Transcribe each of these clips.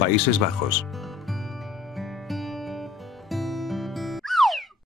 Países Bajos.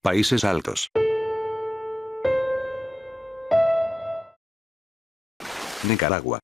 Países Altos. Nicaragua.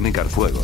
Nicarfuego.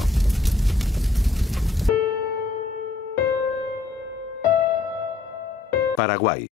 Paraguay.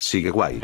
Sigue guay.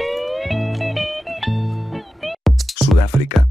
Sudáfrica.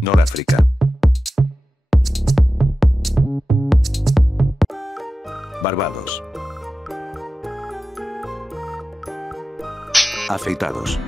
Noráfrica. Barbados. Afeitados.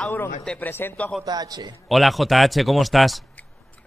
Auron, te presento a JH. Hola JH, ¿cómo estás?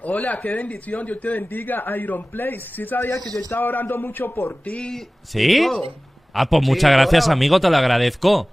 Hola, qué bendición, Dios te bendiga, Iron Place. Sí sabía que yo estaba orando mucho por ti. ¿Sí? Ah, pues Sí, muchas gracias ahora- amigo, te lo agradezco.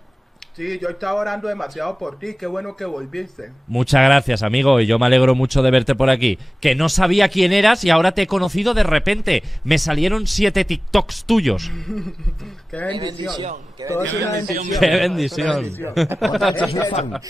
Sí, yo estaba orando demasiado por ti, qué bueno que volviste. Muchas gracias amigo, y yo me alegro mucho de verte por aquí. Que no sabía quién eras y ahora te he conocido de repente. Me salieron siete TikToks tuyos. Qué bendición. qué bendición. Qué bendición. JH, soy fan.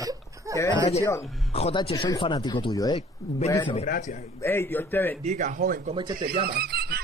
Qué bendición. JH, soy fanático tuyo, ¿eh? Bueno, Bendíceme. gracias. Ey, Dios te bendiga, joven. ¿Cómo es que te llamas?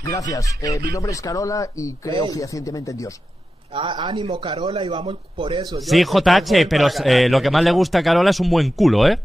Gracias. Eh, mi nombre es Carola y creo Ey. fehacientemente en Dios. Ah, ánimo, Carola, y vamos por eso. Yo Sí, JH, pero eh, lo que más le gusta a Carola es un buen culo, ¿eh?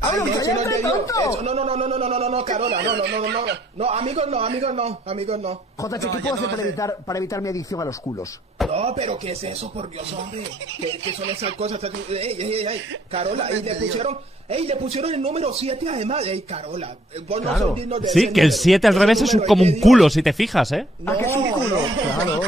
Ay, ¡Hablo, eso no es de cállate, Dios. tonto! eso. No, no, no, no, no, no, no, no, Carola, no, no, no, no, no, no, amigos no, amigos no, amigos no. Jota, ¿qué puedo hacer para evitar, para evitar mi adicción a los culos? No, pero ¿qué es eso, por Dios, hombre? ¿Qué, son esas cosas? Ey, ey, ey, Carola, y le pusieron... Ey, le pusieron el número 7 además. Ey, Carola, eh, vos no claro. de Sí, que el 7 al revés es como un culo, si te fijas, ¿eh? No, ¿A qué culo? Claro.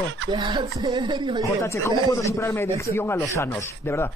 serio. Jotache, ¿cómo puedo superar mi adicción a los sanos? De verdad.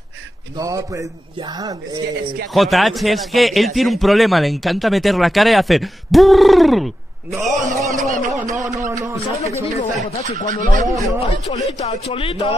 No, pues ya. Es que, es que eh, JH es que él tiene un problema encanta meter la cara y hacer... brrrr. No, no, no, no, no, no, no. ¿Sabes no, lo que digo? Cuando No, lo digo, no. ¡ay, cholita, cholita!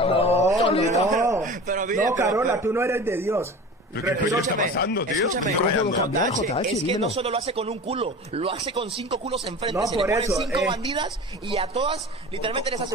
No, no, Carola, tú no eres de Dios. Retiro- Escúchame, escúchame, ¿Cómo puedo cambiar, JH, JH? es que no solo lo hace con un culo, lo hace con cinco culos enfrente. No, se por le ponen eso, cinco eh. bandidas y a todas literalmente les hace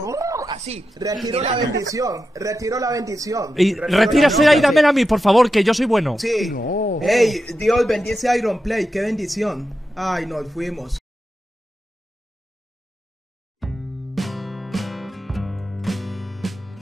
así. Retiro la bendición, retiro la bendición. Y retírasela y dámela a mí, por favor, que yo soy bueno. Sí. No. Ey, Dios bendice Iron Play, qué bendición. Ay, nos fuimos.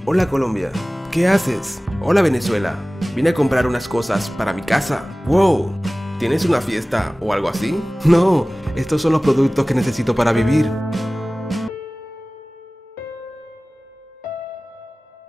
Hola Colombia, ¿qué haces? Hola Venezuela, vine a comprar unas cosas para mi casa. ¡Wow! ¿Tienes una fiesta o algo así? No, estos son los productos que necesito para vivir.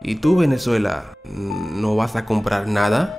¿Y tú Venezuela? ¿No vas a comprar nada?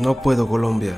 No puedo Colombia.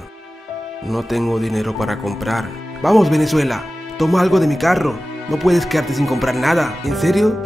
No tengo dinero para comprar. Vamos Venezuela, toma algo de mi carro. No puedes quedarte sin comprar nada. ¿En serio?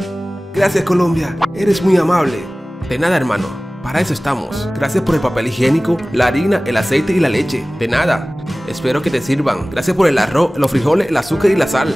Gracias Colombia, eres muy amable. De nada hermano, para eso estamos. Gracias por el papel higiénico, la harina, el aceite y la leche. De nada. Espero que te sirvan. Gracias por el arroz, los frijoles, el azúcar y la sal.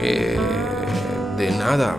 Eh... De nada.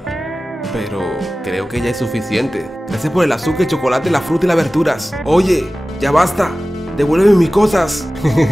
Pero creo que ya es suficiente. Gracias por el azúcar, el chocolate, la fruta y las verduras. Oye, ya basta. Devuélveme mis cosas.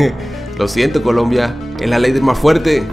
Lo siento, Colombia. Es la ley del más fuerte.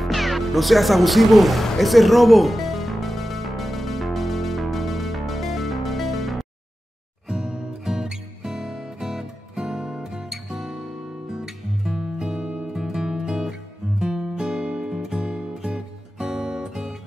No seas abusivo. Ese es robo.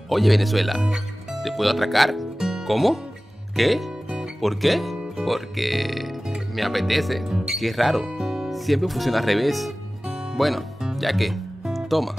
Oye, Venezuela, ¿te puedo atracar? ¿Cómo? ¿Qué? ¿Por qué? Porque me apetece. Qué raro. Siempre funciona al revés. Bueno, ya que, toma,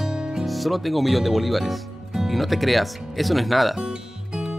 solo tengo un millón de bolívares. Y no te creas, eso no es nada.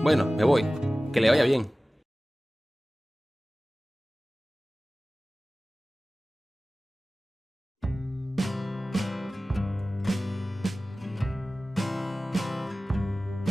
Bueno, me voy. Que le vaya bien.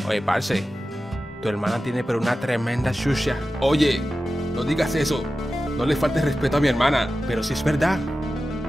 Oye, parce, Tu hermana tiene pero una tremenda shusha. Oye, no digas eso. No le faltes respeto a mi hermana. Pero si es verdad.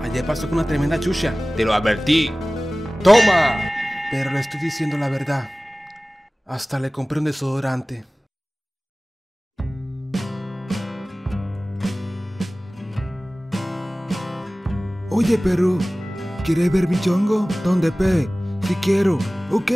Ayer pasó con una tremenda chucha. Te lo advertí. ¡Toma! Pero le estoy diciendo la verdad. Hasta le compré un desodorante. Oye, Perú, ¿quieres ver mi chongo? ¿Dónde, pe? Si quiero. Ok,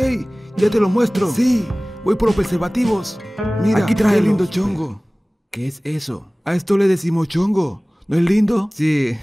ya te lo muestro. Sí, voy por los preservativos. Mira, Aquí qué tráelos. lindo chongo. ¿Qué es eso? A esto le decimos chongo. ¿No es lindo? Sí,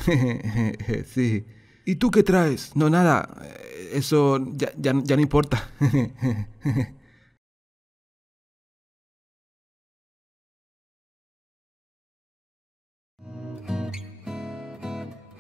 sí. ¿Y tú qué traes? No, nada. Eso ya, ya, ya no importa.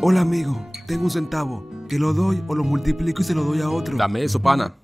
Hola amigo, tengo un centavo. Te lo doy o lo multiplico y se lo doy a otro. Dame eso, pana.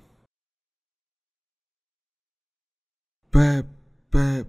Pe, pe,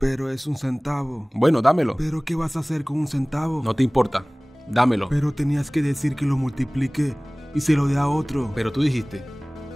pero es un centavo. Bueno, dámelo. ¿Pero qué vas a hacer con un centavo? No te importa. Dámelo. Pero tenías que decir que lo multiplique y se lo dé a otro. Pero tú dijiste,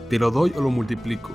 te lo doy o lo multiplico.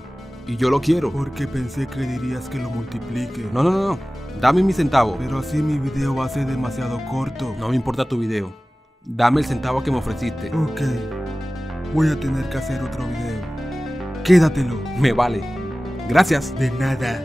Y yo lo quiero. Porque pensé que dirías que lo multiplique. No, no, no, no. Dame mi centavo. Pero así mi video va a ser demasiado corto. No me importa tu video. Dame el centavo que me ofreciste. Ok. Voy a tener que hacer otro video. Quédatelo. Me vale. Gracias. De nada.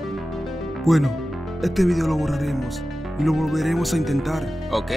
Bueno, este video lo borraremos y lo volveremos a intentar. Ok.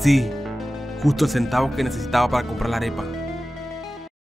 Sí. Justo el centavo que necesitaba para comprar la arepa.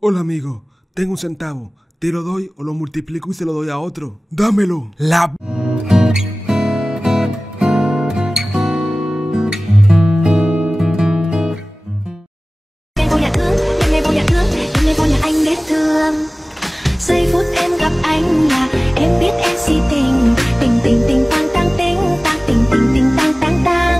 Hola amigo, tengo un centavo. Te lo doy o lo multiplico y se lo doy a otro. Dámelo. La...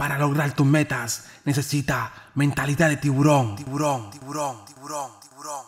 Para lograr tus metas, necesita mentalidad de tiburón. Tiburón, tiburón, tiburón, tiburón,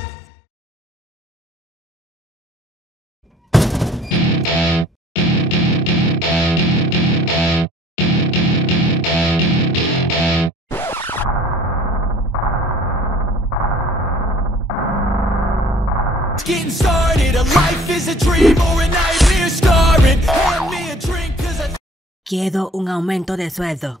Getting started, a life is a dream or a nightmare scarring. Hand me a drink, cause I Quiero un aumento de sueldo.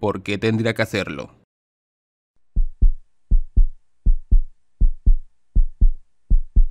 ¿Por qué tendría que hacerlo?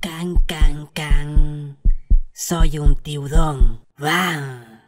Can, can, can. Soy un tiburón. ¡Bam!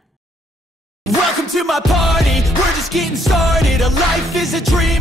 Welcome to my party, we're just getting started. A life is a dream